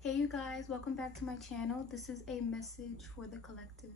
Hey you guys, welcome back to my channel. This is a message for the collective.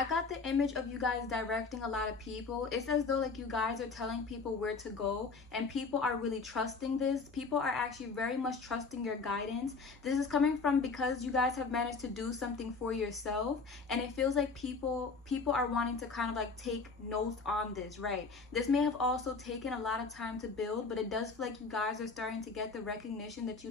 I got the image of you guys directing a lot of people. It's as though like you guys are telling people where to go and people are really trusting this. People are actually very much trusting your guidance. This is coming from because you guys have managed to do something for yourself and it feels like people people are wanting to kind of like take notes on this, right? This may have also taken a lot of time to build, but it does feel like you guys are starting to get the recognition that you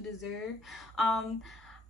deserve. Um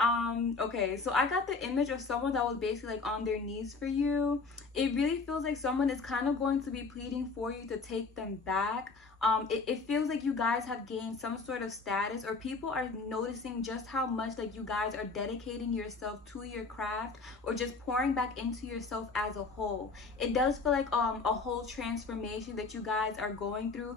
um okay so i got the image of someone that was basically like on their knees for you. It really feels like someone is kind of going to be pleading for you to take them back. Um it, it feels like you guys have gained some sort of status or people are noticing just how much like you guys are dedicating yourself to your craft or just pouring back into yourself as a whole. It does feel like um a whole transformation that you guys are going through.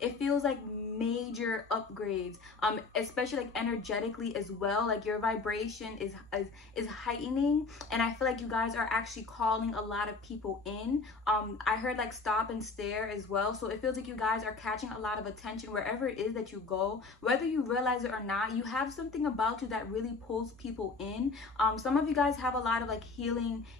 It feels like major upgrades um especially like energetically as well. Like your vibration is is, is heightening and i feel like you guys are actually calling a lot of people in. Um i heard like stop and stare as well. So it feels like you guys are catching a lot of attention wherever it is that you go. Whether you realize it or not you have something about you that really pulls people in. Um some of you guys have a lot of like healing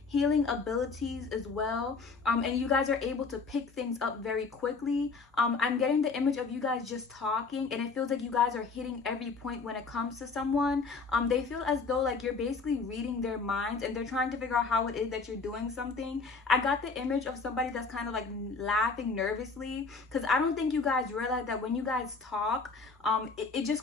healing abilities as well. Um and you guys are able to pick things up very quickly. Um i'm getting the image of you guys just talking and it feels like you guys are hitting every point when it comes to someone. Um they feel as though like you're basically reading their minds and they're trying to figure out how it is that you're doing something. I got the image of somebody that's kind of like laughing nervously because i don't think you guys realize that when you guys talk um it, it just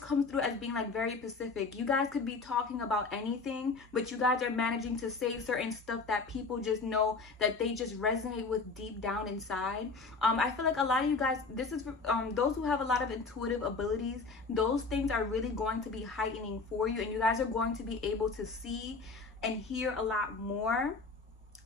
comes through as being like very pacific you guys could be talking about anything but you guys are managing to say certain stuff that people just know that they just resonate with deep down inside. Um i feel like a lot of you guys this is for um those who have a lot of intuitive abilities those things are really going to be heightening for you and you guys are going to be able to see and hear a lot more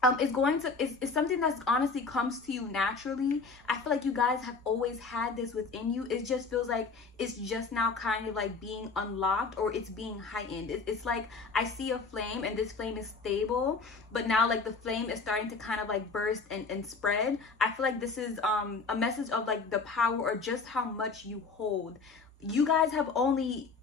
um it's going to it's, something that's honestly comes to you naturally. I feel like you guys have always had this within you. It just feels like it's just now kind of like being unlocked or it's being heightened. It, it's like i see a flame and this flame is stable but now like the flame is starting to kind of like burst and, and spread. I feel like this is um a message of like the power or just how much you hold you guys have only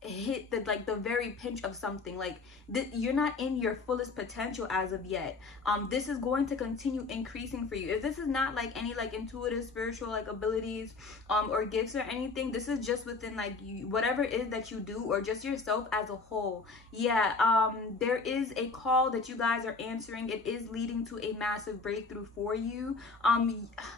hit the like the very pinch of something. Like th- you're not in your fullest potential as of yet. Um this is going to continue increasing for you. If this is not like any like intuitive spiritual like abilities um or gifts or anything this is just within like you, whatever it is that you do or just yourself as a whole. Yeah um there is a call that you guys are answering. It is leading to a massive breakthrough for you. Um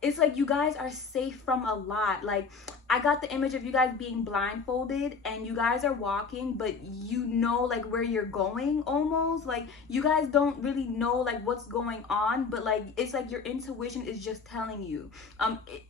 it's like you guys are safe from a lot. Like i got the image of you guys being blindfolded and you guys are walking but you know like where you're going almost. Like you guys don't really know like what's going on but like it's like your intuition is just telling you. Um it,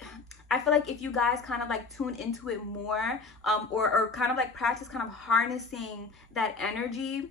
i feel like if you guys kind of like tune into it more um or or kind of like practice kind of harnessing that energy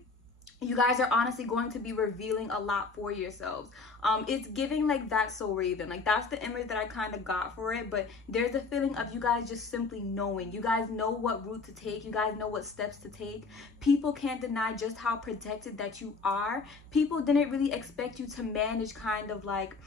you guys are honestly going to be revealing a lot for yourselves. Um it's giving like that soul raven. Like that's the image that i kind of got for it but there's a feeling of you guys just simply knowing. You guys know what route to take. You guys know what steps to take. People can't deny just how protected that you are. People didn't really expect you to manage kind of like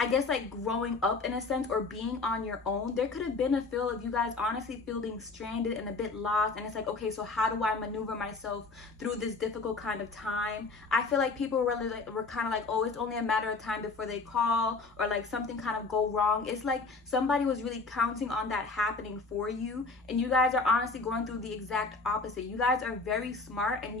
I guess like growing up in a sense or being on your own, there could have been a feel of you guys honestly feeling stranded and a bit lost. And it's like, okay, so how do I maneuver myself through this difficult kind of time? I feel like people really like, were kind of like, oh, it's only a matter of time before they call or like something kind of go wrong. It's like somebody was really counting on that happening for you. And you guys are honestly going through the exact opposite. You guys are very smart and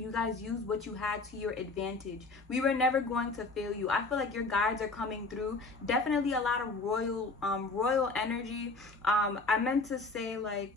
you guys use what you had to your advantage. We were never going to fail you. I feel like your guides are coming through definitely a lot of royal um royal energy. Um i meant to say like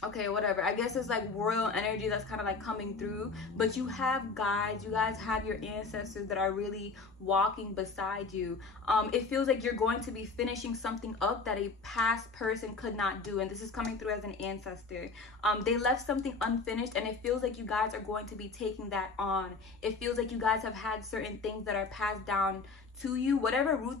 okay whatever. I guess it's like royal energy that's kind of like coming through. But you have guides. You guys have your ancestors that are really walking beside you. Um it feels like you're going to be finishing something up that a past person could not do. And this is coming through as an ancestor. Um they left something unfinished and it feels like you guys are going to be taking that on. It feels like you guys have had certain things that are passed down to you whatever route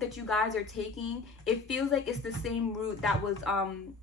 that you guys are taking it feels like it's the same route that was um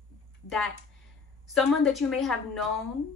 that someone that you may have known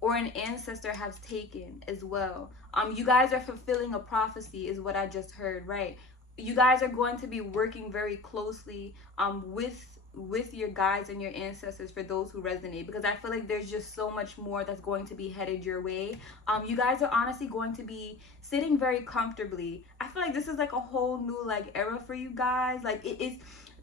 or an ancestor has taken as well. Um you guys are fulfilling a prophecy is what i just heard right? You guys are going to be working very closely um with with your guides and your ancestors for those who resonate because I feel like there's just so much more that's going to be headed your way. Um, you guys are honestly going to be sitting very comfortably. I feel like this is like a whole new like era for you guys. Like it is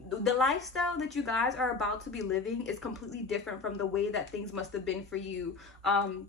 the lifestyle that you guys are about to be living is completely different from the way that things must have been for you. Um,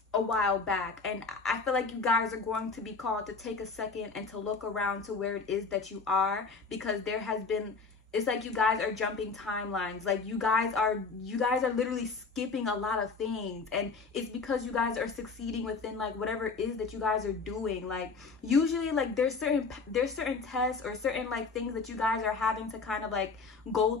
a while back and i feel like you guys are going to be called to take a second and to look around to where it is that you are because there has been it's like you guys are jumping timelines like you guys are you guys are literally skipping a lot of things and it's because you guys are succeeding within like whatever it is that you guys are doing like usually like there's certain there's certain tests or certain like things that you guys are having to kind of like go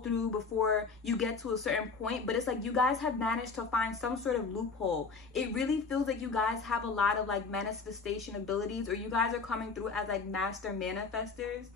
through before you get to a certain point but it's like you guys have managed to find some sort of loophole it really feels like you guys have a lot of like manifestation abilities or you guys are coming through as like master manifestors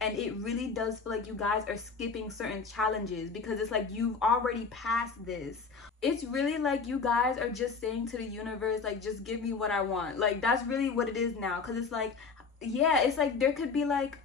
and it really does feel like you guys are skipping certain challenges because it's like you've already passed this. It's really like you guys are just saying to the universe like just give me what i want. Like that's really what it is now. Because it's like yeah it's like there could be like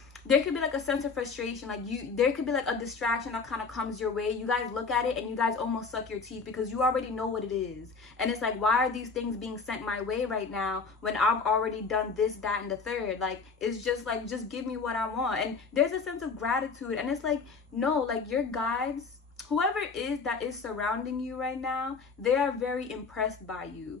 there could be like a sense of frustration like you there could be like a distraction that kind of comes your way. You guys look at it and you guys almost suck your teeth because you already know what it is. And it's like why are these things being sent my way right now when i've already done this that and the third? Like it's just like just give me what i want. And there's a sense of gratitude. And it's like no like your guides whoever is that is surrounding you right now they are very impressed by you.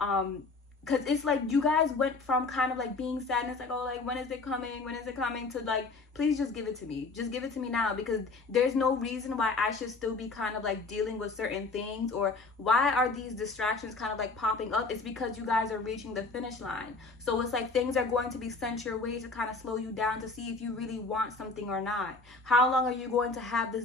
Um because it's like you guys went from kind of like being sadness like oh like when is it coming? When is it coming? To like please just give it to me. Just give it to me now because there's no reason why i should still be kind of like dealing with certain things or why are these distractions kind of like popping up? It's because you guys are reaching the finish line. So it's like things are going to be sent your way to kind of slow you down to see if you really want something or not. How long are you going to have this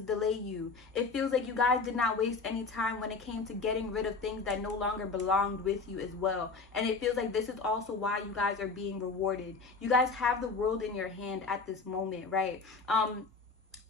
delay you? It feels like you guys did not waste any time when it came to getting rid of things that no longer belonged with you as well. And it feels like this is also why you guys are being rewarded you guys have the world in your hand at this moment right? Um,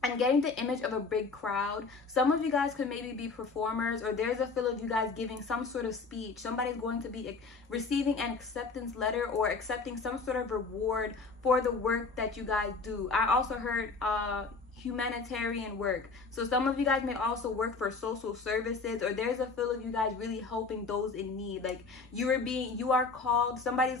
I'm getting the image of a big crowd. Some of you guys could maybe be performers, or there's a feel of you guys giving some sort of speech. Somebody's going to be receiving an acceptance letter or accepting some sort of reward for the work that you guys do. I also heard uh, humanitarian work. So some of you guys may also work for social services, or there's a feel of you guys really helping those in need. Like you are being, you are called. Somebody's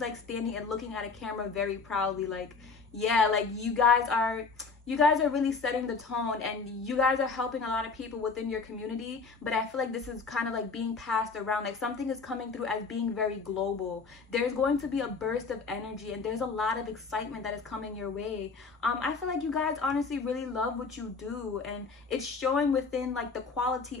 like standing and looking at a camera very proudly, like yeah, like you guys are you guys are really setting the tone and you guys are helping a lot of people within your community but i feel like this is kind of like being passed around like something is coming through as being very global. There's going to be a burst of energy and there's a lot of excitement that is coming your way. Um i feel like you guys honestly really love what you do and it's showing within like the quality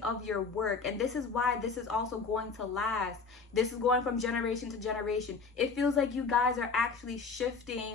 of your work and this is why this is also going to last. This is going from generation to generation. It feels like you guys are actually shifting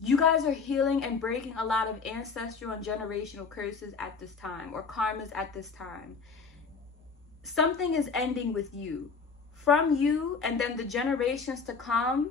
you guys are healing and breaking a lot of ancestral and generational curses at this time or karmas at this time. Something is ending with you. From you and then the generations to come,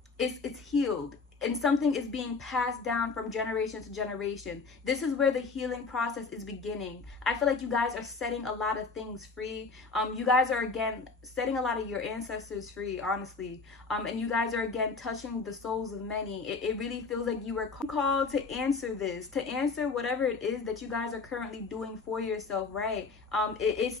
it's, it's healed and something is being passed down from generation to generation. This is where the healing process is beginning. I feel like you guys are setting a lot of things free. Um, you guys are again setting a lot of your ancestors free, honestly. Um, and you guys are again touching the souls of many. It, it really feels like you were called to answer this, to answer whatever it is that you guys are currently doing for yourself, right? Um, it, it's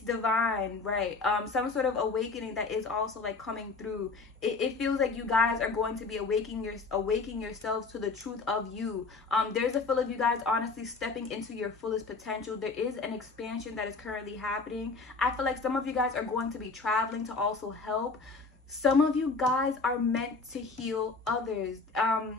divine, right? Um, some sort of awakening that is also like coming through. It, it feels like you guys are going to be awakening your awakening yourselves to the truth of you. Um, there's a feel of you guys honestly stepping into your fullest potential. There is an expansion that is currently happening. I feel like some of you guys are going to be traveling to also help. Some of you guys are meant to heal others. Um,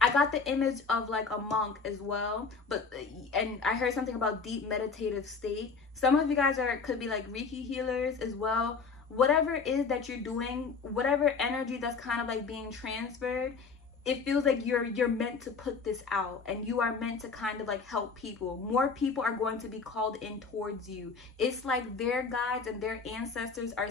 I got the image of like a monk as well, but and I heard something about deep meditative state. Some of you guys are could be like Reiki healers as well whatever it is that you're doing, whatever energy that's kind of like being transferred, it feels like you're you're meant to put this out and you are meant to kind of like help people. More people are going to be called in towards you. It's like their guides and their ancestors are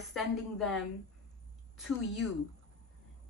sending them to you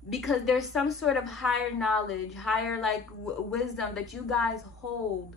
because there's some sort of higher knowledge higher like w- wisdom that you guys hold.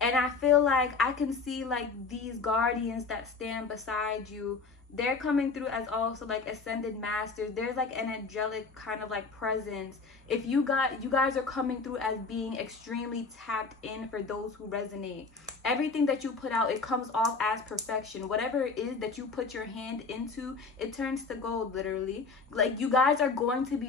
And I feel like I can see like these guardians that stand beside you they're coming through as also like ascended masters. There's like an angelic kind of like presence. If you got you guys are coming through as being extremely tapped in for those who resonate. Everything that you put out it comes off as perfection. Whatever it is that you put your hand into it turns to gold literally. Like you guys are going to be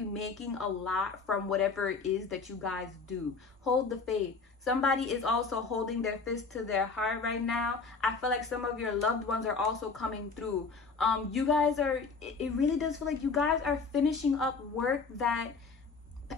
making a lot from whatever it is that you guys do. Hold the faith Somebody is also holding their fist to their heart right now. I feel like some of your loved ones are also coming through. Um, you guys are, it really does feel like you guys are finishing up work that,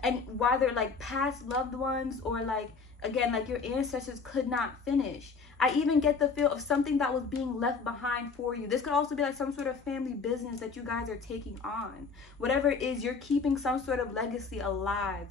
and whether like past loved ones or like, again, like your ancestors could not finish. I even get the feel of something that was being left behind for you. This could also be like some sort of family business that you guys are taking on. Whatever it is, you're keeping some sort of legacy alive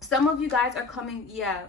some of you guys are coming yeah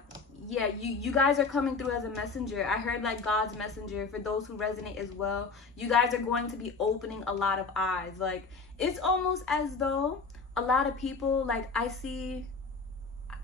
yeah you you guys are coming through as a messenger. I heard like god's messenger for those who resonate as well. You guys are going to be opening a lot of eyes. Like it's almost as though a lot of people like i see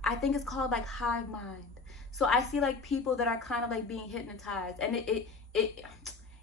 i think it's called like hive mind. So i see like people that are kind of like being hypnotized. And it it, it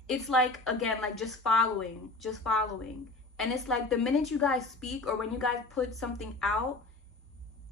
it's like again like just following just following. And it's like the minute you guys speak or when you guys put something out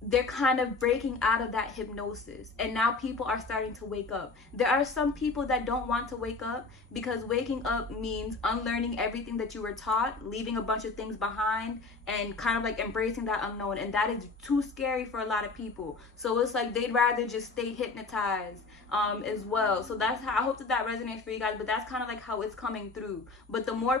they're kind of breaking out of that hypnosis. And now people are starting to wake up. There are some people that don't want to wake up because waking up means unlearning everything that you were taught leaving a bunch of things behind and kind of like embracing that unknown. And that is too scary for a lot of people. So it's like they'd rather just stay hypnotized um, as well. So that's how I hope that that resonates for you guys. But that's kind of like how it's coming through. But the more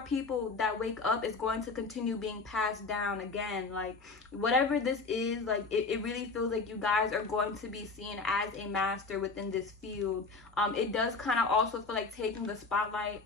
people that wake up is going to continue being passed down again. Like whatever this is, like it, it really feels like you guys are going to be seen as a master within this field. Um, it does kind of also feel like taking the spotlight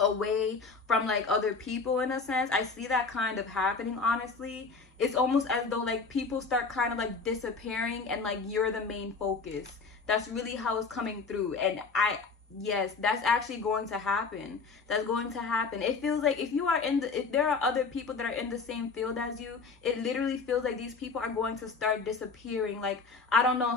away from like other people in a sense. I see that kind of happening honestly. It's almost as though like people start kind of like disappearing and like you're the main focus. That's really how it's coming through. And I yes that's actually going to happen. That's going to happen. It feels like if you are in the if there are other people that are in the same field as you it literally feels like these people are going to start disappearing. Like i don't know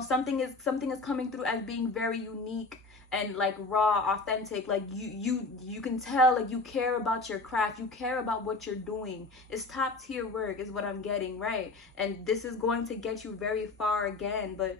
something is something is coming through as being very unique and like raw authentic. Like you you you can tell like you care about your craft. You care about what you're doing. It's top tier work is what i'm getting right? And this is going to get you very far again. But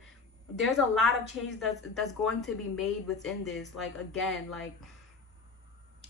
there's a lot of change that's that's going to be made within this like again like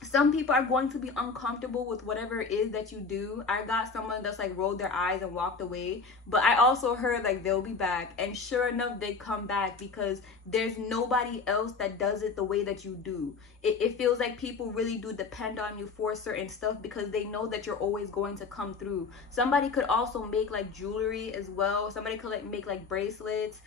some people are going to be uncomfortable with whatever it is that you do. I got someone that's like rolled their eyes and walked away, but I also heard like they'll be back. And sure enough, they come back because there's nobody else that does it the way that you do. It, it feels like people really do depend on you for certain stuff because they know that you're always going to come through. Somebody could also make like jewelry as well. Somebody could like make like bracelets.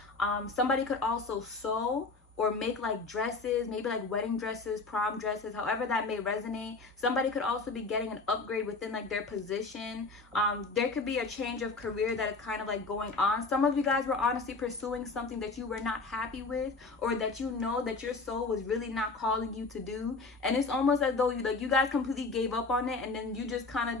Um, somebody could also sew or make like dresses, maybe like wedding dresses, prom dresses, however that may resonate. Somebody could also be getting an upgrade within like their position. Um, there could be a change of career that is kind of like going on. Some of you guys were honestly pursuing something that you were not happy with or that you know that your soul was really not calling you to do. And it's almost as though you like you guys completely gave up on it and then you just kind of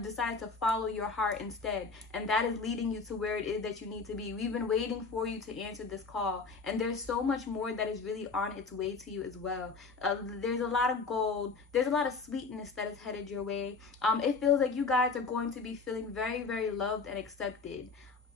decided to follow your heart instead. And that is leading you to where it is that you need to be. We've been waiting for you to answer this call. And there's so much more that is really on its way to you as well. Uh, there's a lot of gold. There's a lot of sweetness that is headed your way. Um, it feels like you guys are going to be feeling very, very loved and accepted,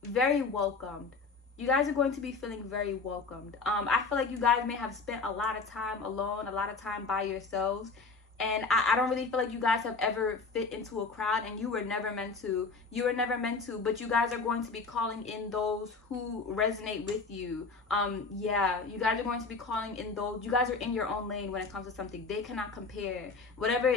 very welcomed. You guys are going to be feeling very welcomed. Um, I feel like you guys may have spent a lot of time alone, a lot of time by yourselves and I, I, don't really feel like you guys have ever fit into a crowd and you were never meant to. You were never meant to but you guys are going to be calling in those who resonate with you. Um yeah you guys are going to be calling in those you guys are in your own lane when it comes to something. They cannot compare. Whatever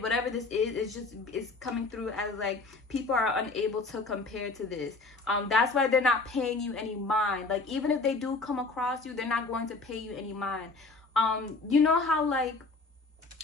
whatever this is it's just it's coming through as like people are unable to compare to this. Um that's why they're not paying you any mind. Like even if they do come across you they're not going to pay you any mind. Um you know how like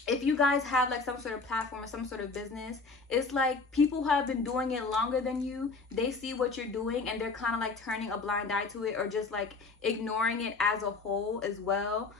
if you guys have like some sort of platform or some sort of business, it's like people who have been doing it longer than you, they see what you're doing and they're kind of like turning a blind eye to it or just like ignoring it as a whole as well.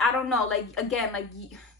I don't know, like again, like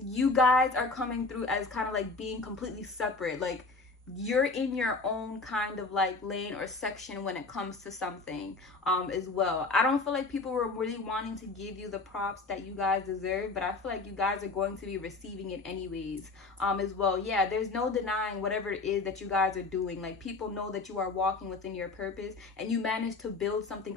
you guys are coming through as kind of like being completely separate. Like you're in your own kind of like lane or section when it comes to something um as well. I don't feel like people were really wanting to give you the props that you guys deserve but i feel like you guys are going to be receiving it anyways um as well. Yeah there's no denying whatever it is that you guys are doing. Like people know that you are walking within your purpose and you managed to build something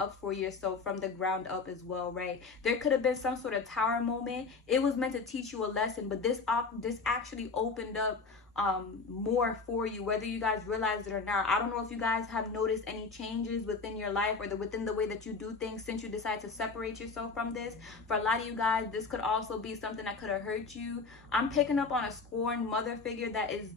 up for yourself from the ground up as well right? There could have been some sort of tower moment. It was meant to teach you a lesson but this op- this actually opened up um more for you whether you guys realize it or not. I don't know if you guys have noticed any changes within your life or the within the way that you do things since you decide to separate yourself from this. For a lot of you guys this could also be something that could have hurt you. I'm picking up on a scorned mother figure that is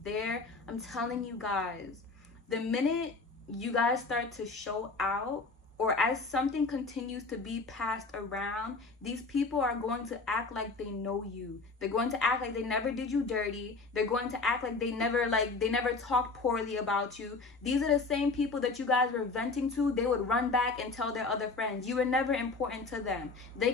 there. I'm telling you guys the minute you guys start to show out or as something continues to be passed around, these people are going to act like they know you. They're going to act like they never did you dirty. They're going to act like they never like they never talked poorly about you. These are the same people that you guys were venting to. They would run back and tell their other friends. You were never important to them. They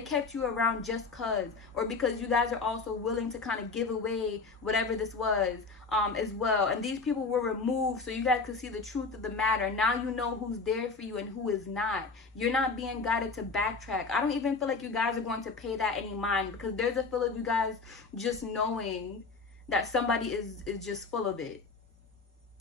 kept you around just cuz or because you guys are also willing to kind of give away whatever this was um, as well. And these people were removed so you guys could see the truth of the matter. Now you know who's there for you and who is not. You're not being guided to backtrack. I don't even feel like you guys are going to pay that any mind because there's a feel of you guys just knowing that somebody is is just full of it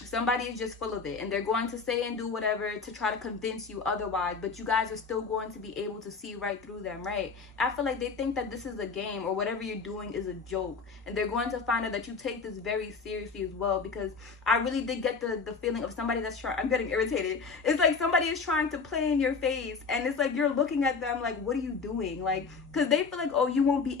somebody is just full of it. And they're going to say and do whatever to try to convince you otherwise but you guys are still going to be able to see right through them right? I feel like they think that this is a game or whatever you're doing is a joke. And they're going to find out that you take this very seriously as well because i really did get the the feeling of somebody that's trying i'm getting irritated. It's like somebody is trying to play in your face and it's like you're looking at them like what are you doing? Like because they feel like oh you won't be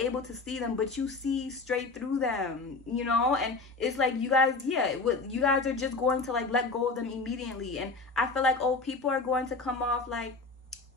able to see them but you see straight through them you know? And it's like you guys yeah what you guys are just just going to like let go of them immediately. And I feel like, oh, people are going to come off like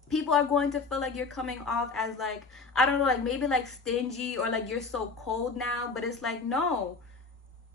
people are going to feel like you're coming off as like I don't know, like maybe like stingy or like you're so cold now, but it's like no.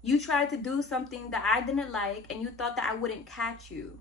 You tried to do something that I didn't like and you thought that I wouldn't catch you.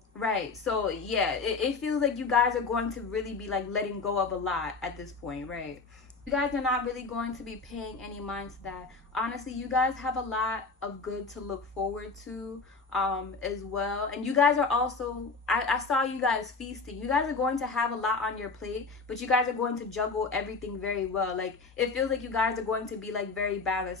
Right. So yeah, it, it feels like you guys are going to really be like letting go of a lot at this point, right? You guys are not really going to be paying any mind to that. Honestly you guys have a lot of good to look forward to um as well. And you guys are also I, I saw you guys feasting. You guys are going to have a lot on your plate but you guys are going to juggle everything very well. Like it feels like you guys are going to be like very balanced.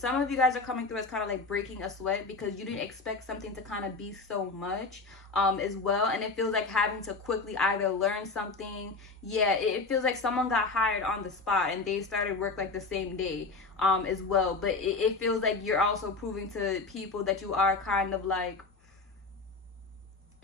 Some of you guys are coming through as kind of like breaking a sweat because you didn't expect something to kind of be so much um as well. And it feels like having to quickly either learn something. Yeah it, it feels like someone got hired on the spot and they started work like the same day um as well. But it, it feels like you're also proving to people that you are kind of like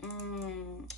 mm,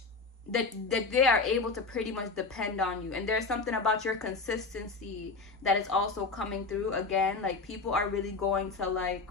that that they are able to pretty much depend on you and there's something about your consistency that is also coming through again like people are really going to like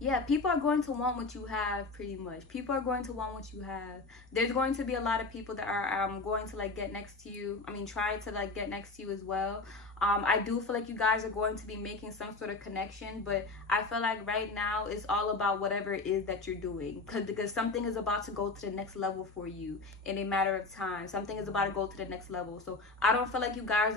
yeah, people are going to want what you have pretty much. People are going to want what you have. There's going to be a lot of people that are um going to like get next to you. I mean, try to like get next to you as well. Um, I do feel like you guys are going to be making some sort of connection, but I feel like right now it's all about whatever it is that you're doing, because because something is about to go to the next level for you in a matter of time. Something is about to go to the next level. So I don't feel like you guys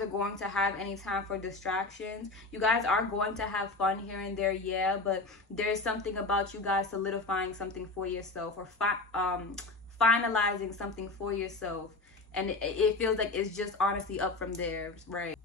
are going to have any time for distractions. You guys are going to have fun here and there, yeah, but there's something about you guys solidifying something for yourself or fi- um finalizing something for yourself and it, it feels like it's just honestly up from there right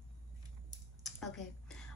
okay.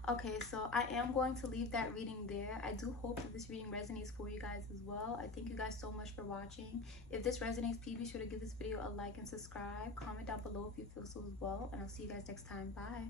Okay so i am going to leave that reading there. I do hope that this reading resonates for you guys as well. I thank you guys so much for watching. If this resonates please be sure to give this video a like and subscribe. Comment down below if you feel so as well and i'll see you guys next time. Bye